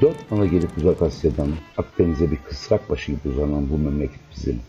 Dört nala gelip uzak Asya'dan Akdeniz'e bir kısrak başı gibi uzanan bu memleket bizim.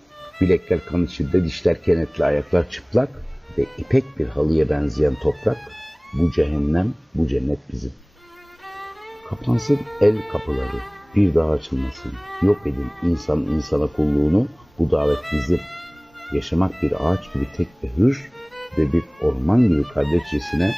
Bilekler kan içinde, dişler kenetli, ayaklar çıplak ve ipek bir halıya benzeyen toprak. Bu cehennem, bu cennet bizim. Kapansın el kapıları, bir daha açılmasın. Yok edin insan insana kulluğunu, bu davet bizim. Yaşamak bir ağaç gibi tek ve hür ve bir orman gibi kardeşçesine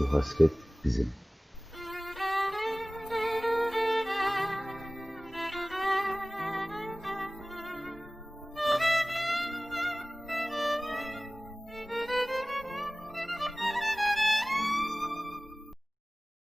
bu hasret bizim.